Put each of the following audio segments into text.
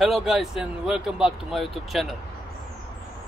Hello guys and welcome back to my YouTube channel.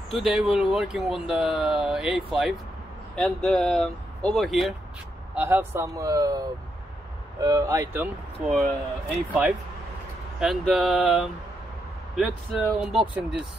Today we're working on the A5 and uh, over here I have some uh, uh, item for uh, A5 and uh, let's uh, unboxing this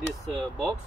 this box.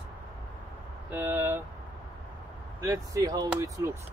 Let's see how it looks.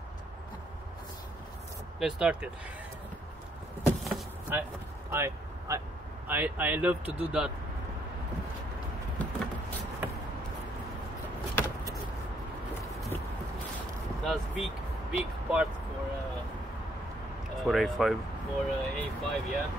Let's start it. I I I I love to do that. That's big big part for uh, For uh, A5. For uh, A5, yeah.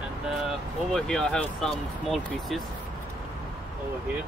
And uh, over here I have some small pieces. Over here,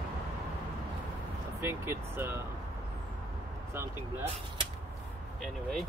I think it's uh, something black. Anyway,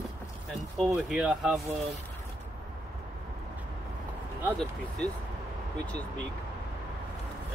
and over here I have another pieces which is big.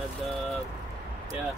And uh, yeah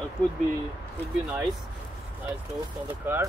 it could be could be nice nice look on the car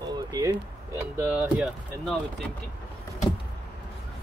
over here. And uh, yeah and now it's empty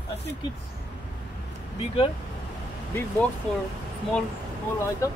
I think it's bigger big box for small small item.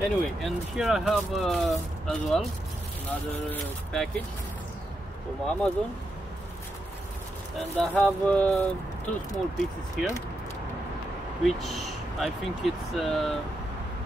Anyway and here I have uh, as well another package from Amazon. And I have uh, two small pieces here which I think it's uh,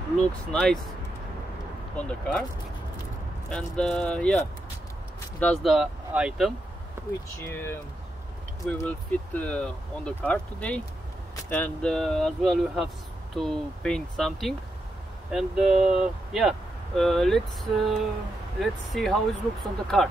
looks nice on the car. And uh, yeah that's the item which uh, we will fit uh, on the car today. And uh, as well we have to paint something. And uh, yeah let's let's see how it looks on the car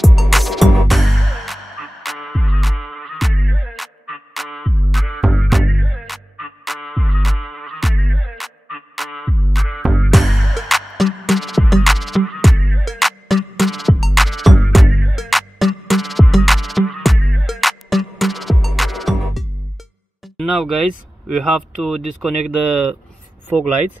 Now guys we have to disconnect the fog lights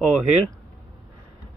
over here.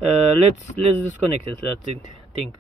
Uh, let's let's disconnect it that thing.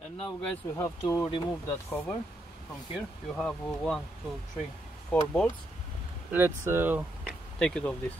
And now guys we have to remove that cover from here. You have uh, one two three four bolts. Let's uh, take it off this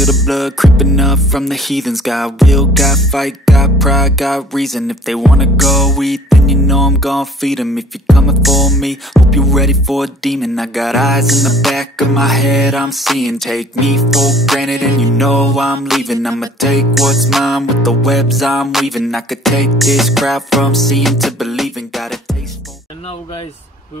blood creeping up from the heathens. Got will, got fight, got pride, got reason. If they wanna go eat, then you know I'm gon' feed them If you're coming for me, hope you're ready for a demon. I got eyes in the back of my head, I'm seeing. Take me for granted and you know I'm leaving. I'ma take what's mine with the webs I'm weaving. I could take this crowd from seeing to believing. Got a taste for And now guys, we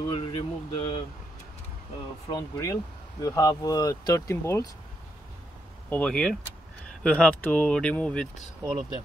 will remove the uh, front grill. We have uh, 13 bolts over here. We have to remove it, all of them.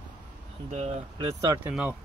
And uh, let's start it now.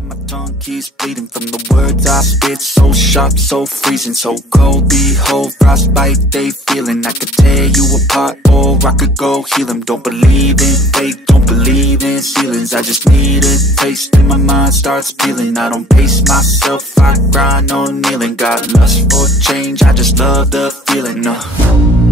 my tongue keeps bleeding from the words I spit. So sharp, so freezing, so cold. Behold, frostbite they feeling. I could tear you apart, or I could go heal them. Don't believe in don't believe in ceilings. I just need a taste, and my mind starts peeling. I don't pace myself, I grind on kneeling. Got lust for change, I just love the feeling. Uh.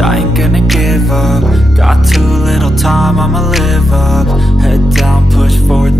I ain't gonna give up. Got too little time, I'ma live up. Head down, push forward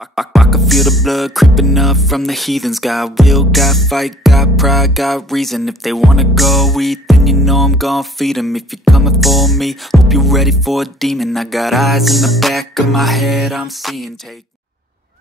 I, I, I can feel the blood creeping up from the heathens. Got will, got fight, got pride, got reason. If they wanna go eat, then you know I'm gon' feed them. If you're coming for me, hope you're ready for a demon. I got eyes in the back of my head, I'm seeing. Take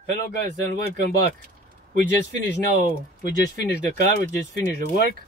Hello guys and welcome back. We just finished now. We just finished the car. We just finished the work.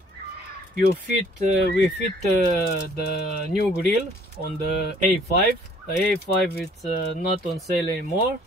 You fit. Uh, we fit uh, the new grill on the A5. The A5 is uh, not on sale anymore.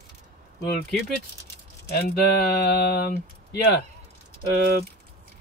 We'll keep it. And um yeah, uh,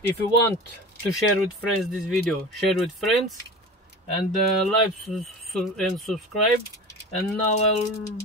if you want to share with friends this video, share with friends and uh, like su- su- and subscribe. And now I'll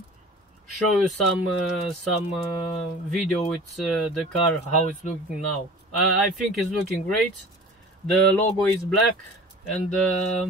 show you some uh, some uh, video with uh, the car how it's looking now I, I think it's looking great the logo is black and uh,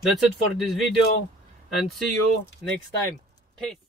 that's it for this video and see you next time peace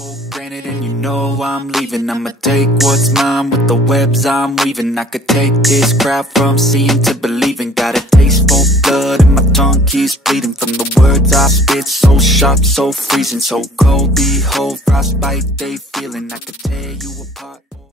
for granted and you know I'm leaving. I'ma take what's mine with the webs I'm weaving. I could take this crowd from seeing to believing. Got a taste for blood and my tongue keeps bleeding. From the words I spit so sharp, so freezing. So cold, behold, frostbite they feeling. I could tear you apart